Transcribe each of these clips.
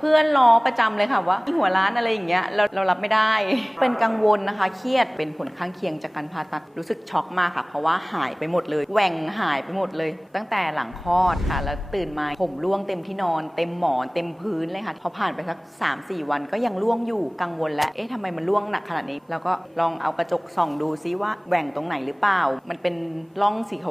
เพื่อนล้อประจำเลยค่ะว่าหัวร้านอะไรอย่างเงี้ยเราเรารับไม่ได้ เป็นกังวลนะคะ เครียดเป็นผลข้างเคียงจากการผ่าตัดรู้สึกช็อกมากค่ะ เพราะว่าหายไปหมดเลยแหว่งหายไปหมดเลย ตั้งแต่หลังคลอดค่ะ แล้วตื่นมาผมร่วงเต็มที่นอน เต็มหมอนเต็มพื้นเลยค่ะพอผ่านไปสัก 3-4 วันก็ยังร่วงอยู่กังวลแล้วเอ๊ะทำไมมันร่วงหนักขนาดนี้ แล้วก็ลองเอากระจกส่องดูซิว่าแหว่งตรงไหนหรือเปล่า มันเป็นร่องสี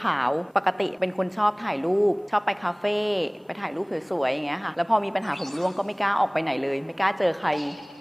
ขาวๆปกติเป็นคนชอบถ่ายรูป ชอบไปคาเฟ่ไปถ่ายรูปสวยๆอย่างเงี้ยค่ะแล้วพอมีปัญหาผมร่วงก็ไม่กล้าออกไปไหนเลย ไม่กล้าเจอใคร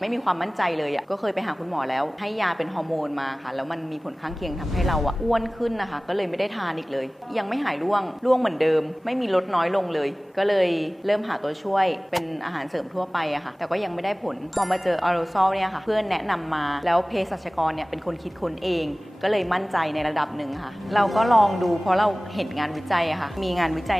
ไม่มีความมั่นใจเลยอะ่ะก็เคยไปหาคุณหมอแล้ว ให้ยาเป็นฮอร์โมนมาค่ะ แล้วมันมีผลข้างเคียงทำให้เราอะอ้วนขึ้นนะคะ ก็เลยไม่ได้ทานอีกเลย ยังไม่หายร่วงร่วงเหมือนเดิม ไม่มีลดน้อยลงเลย ก็เลยเริ่มหาตัวช่วยเป็นอาหารเสริมทั่วไปอะค่ะ แต่ก็ยังไม่ได้ผลพอมาเจอออโรซอลเนี่ยค่ะ เพื่อนแนะนำมาแล้วเภสัชกรเนี่ยเป็นคนคิดค้นเอง ก็เลยมั่นใจในระดับหนึ่งค่ะ เราก็ลองดูเพราะเราเห็นงานวิจัยอะค่ะ มีงานวิจัย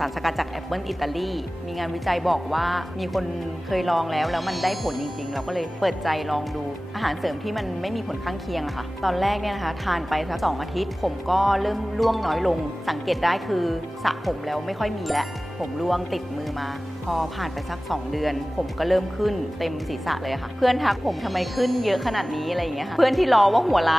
สารสกัดจากแอปเปิลอิตาลีมีงานวิจัยบอกว่ามีคนเคยลองแล้วแล้วมันได้ผลจริง ๆ เราก็เลยเปิดใจลองดูอาหารเสริมที่มันไม่มีผลข้างเคียงอะค่ะ ตอนแรกเนี่ยนะคะ ทานไปสักสองอาทิตย์ ผมก็เริ่มร่วงน้อยลง สังเกตได้คือสระผมแล้วไม่ค่อยมีแล้วผมร่วงติดมือมา พอผ่านไปสัก 2 เดือน ผมก็เริ่มขึ้นเต็มศีรษะเลยค่ะ เพื่อนทักผมทำไมขึ้นเยอะขนาดนี้อะไรอย่างเงี้ยค่ะเพื่อนที่รอว่าหัวล้า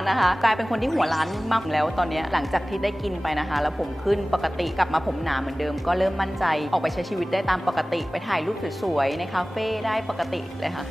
นนะคะ กลายเป็นคนที่หัวล้านมากแล้วตอนนี้หลังจากที่ได้กินไปนะคะ แล้วผมขึ้นปกติกลับมาผมหนาเหมือนเดิม ก็เริ่มมั่นใจออกไปใช้ชีวิตได้ตามปกติ ไปถ่ายรูปสวยๆในคาเฟ่ได้ปกติเลยค่ะ